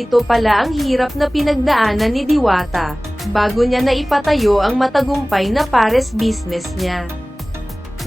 Ito pala ang hirap na pinagdaanan ni Diwata, bago niya na ipatayo ang matagumpay na pares business niya.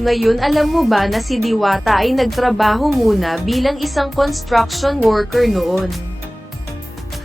Ngayon alam mo ba na si Diwata ay nagtrabaho muna bilang isang construction worker noon?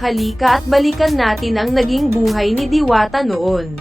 Halika at balikan natin ang naging buhay ni Diwata noon.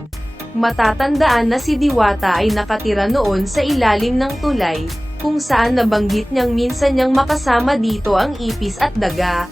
Matatandaan na si Diwata ay nakatira noon sa ilalim ng tulay, kung saan nabanggit niyang minsan niyang makasama dito ang ipis at daga.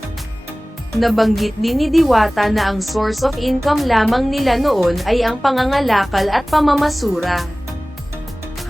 Nabanggit din ni Diwata na ang source of income lamang nila noon ay ang pangangalakal at pamamasura.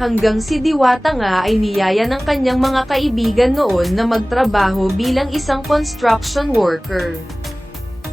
Hanggang si Diwata nga ay niyaya ng kanyang mga kaibigan noon na magtrabaho bilang isang construction worker.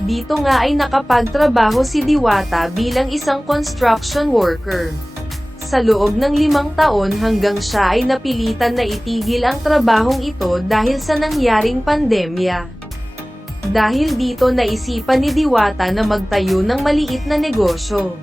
Dito nga ay nakapagtrabaho si Diwata bilang isang construction worker. Sa loob ng limang taon hanggang siya ay napilitan na itigil ang trabahong ito dahil sa nangyaring pandemya. Dahil dito naisipan ni Diwata na magtayo ng maliit na negosyo.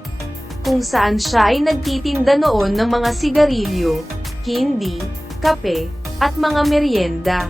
Kung saan siya ay nagtitinda noon ng mga sigarilyo, hindi, kape, at mga merienda.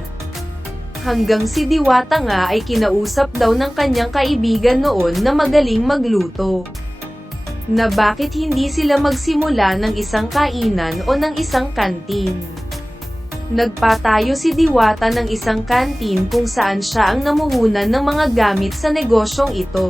Hanggang si Diwata nga ay kinausap daw ng kanyang kaibigan noon na magaling magluto. Na bakit hindi sila magsimula ng isang kainan o ng isang kantin. Nagpatayo si Diwata ng isang kantin kung saan siya ang namuhunan ng mga gamit sa negosyong ito.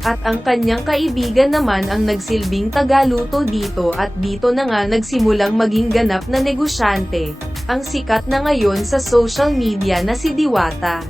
At ang kanyang kaibigan naman ang nagsilbing tagaluto dito at dito na nga nagsimulang maging ganap na negosyante, ang sikat na ngayon sa social media na si Diwata.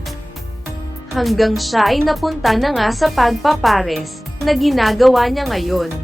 Hanggang siya ay napunta na nga sa pagpapares, na ginagawa niya ngayon.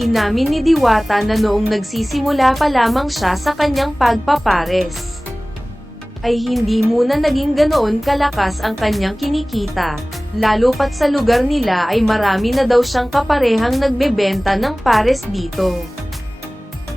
Inamin ni Diwata na noong nagsisimula pa lamang siya sa kanyang pagpapares, ay hindi muna naging ganoon kalakas ang kanyang kinikita, lalo pat sa lugar nila ay marami na daw siyang kaparehang nagbebenta ng pares dito.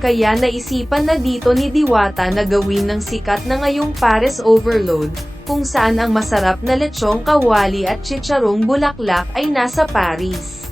Kaya naisipan na dito ni Diwata na gawin ng sikat na ngayong pares overload, kung saan ang masarap na lechong kawali at chicharong bulaklak ay nasa Paris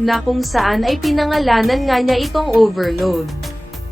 na kung saan ay pinangalanan nga niya itong overload.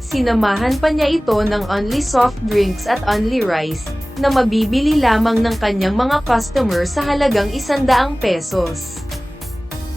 Sinamahan pa niya ito ng only soft drinks at only rice, na mabibili lamang ng kanyang mga customer sa halagang isandaang pesos.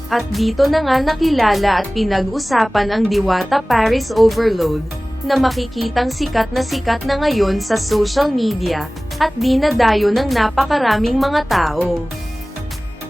At dito na nga nakilala at pinag-usapan ang Diwata Paris Overload, na makikitang sikat na sikat na ngayon sa social media, at dinadayo ng napakaraming mga tao.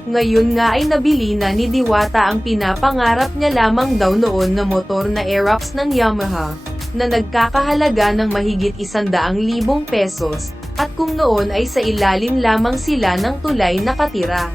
Ngayon nga ay nabili na ni Diwata ang pinapangarap niya lamang daw noon na motor na Aerox ng Yamaha, na nagkakahalaga ng mahigit isandaang libong pesos, at kung noon ay sa ilalim lamang sila ng tulay nakatira.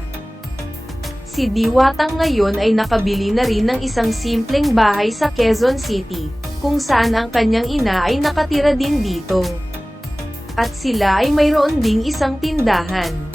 Si Diwatang ngayon ay nakabili na rin ng isang simpleng bahay sa Quezon City, kung saan ang kanyang ina ay nakatira din dito. At sila ay mayroon ding isang tindahan.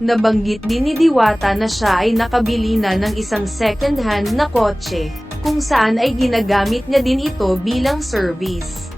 Nabanggit din ni Diwata na siya ay nakabili na ng isang second-hand na kotse, kung saan ay ginagamit niya din ito bilang service.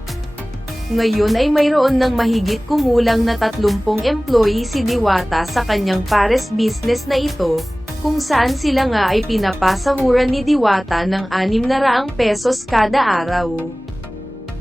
Ngayon ay mayroon ng mahigit kumulang na 30 employee si Diwata sa kanyang pares business na ito, kung saan sila nga ay pinapasahuran ni Diwata ng 600 pesos kada araw.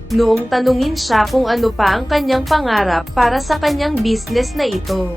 Noong tanungin siya kung ano pa ang kanyang pangarap para sa kanyang business na ito.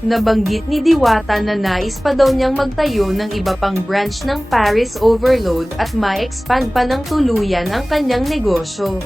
Nabanggit ni Diwata na nais pa daw niyang magtayo ng iba pang branch ng Paris Overload at ma-expand pa ng tuluyan ang kanyang negosyo.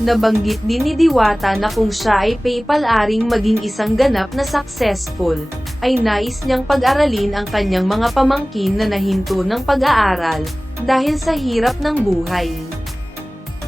Nabanggit din ni Diwata na kung siya ay PayPal-aring maging isang ganap na successful, ay nais niyang pag-aralin ang kanyang mga pamangkin na nahinto ng pag-aaral, dahil sa hirap ng buhay.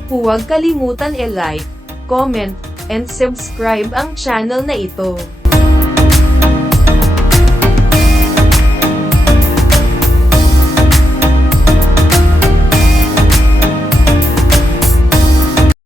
Huwag kalimutan e-like, comment, and subscribe ang channel na ito.